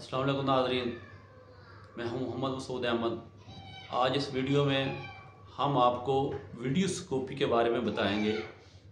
السلام علیکم ناظرین، میں ہوں محمد مسعود احمد۔ آج اس ویڈیو میں ہم آپ کو ویڈیو سکوپی کے بارے میں بتائیں گے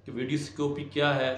کہ ویڈیو سکوپی کیا ہے۔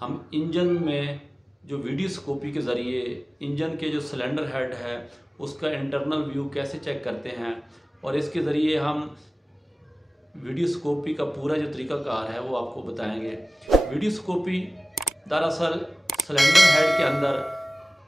ہم انجن میں جو ویڈیو سکوپی کے ذریعے انجن کے جو سلنڈر ہیڈ ہے، اس کا انٹرنل ویو کیسے چیک کرتے ہیں اور اس کے ذریعے ہم ویڈیو سکوپی کا پورا جو طریقہ کار ہے، وہ آپ کو بتائیں گے۔ ویڈیو سکوپی دراصل سلنڈر ہیڈ کے اندر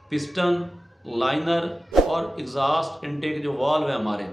پسٹن لائنر اور ایگزاسٹ انٹیک جو والو ہے ہمارے،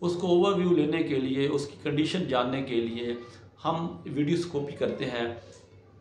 اس کو اوور ویو لینے کے لیے، اس کی کنڈیشن جاننے کے لیے ہم ویڈیو سکوپی کرتے ہیں۔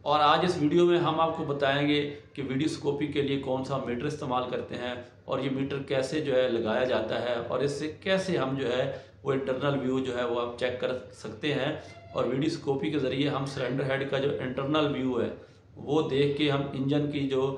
اور آج اس ویڈیو میں ہم آپ کو بتائیں گے کہ ویڈیو سکوپی کے لیے کون سا میٹر استعمال کرتے ہیں اور یہ میٹر کیسے جو ہے لگایا جاتا ہے اور اس سے کیسے ہم جو ہے وہ انٹرنل ویو جو ہے وہ آپ چیک کر سکتے ہیں۔ اور ویڈیو سکوپی کے ذریعے ہم سلنڈر ہیڈ کا جو انٹرنل ویو ہے وہ دیکھ کے ہم انجن کی جو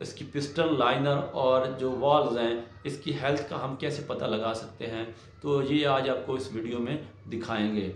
اس کی پسٹن لائنر اور جو والز ہیں، اس کی ہیلتھ کا ہم کیسے پتہ لگا سکتے ہیں؟ تو یہ آج آپ کو اس ویڈیو میں دکھائیں گے۔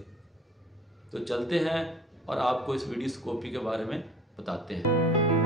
تو چلتے ہیں اور آپ کو اس ویڈیو سکوپی کے بارے میں بتاتے ہیں۔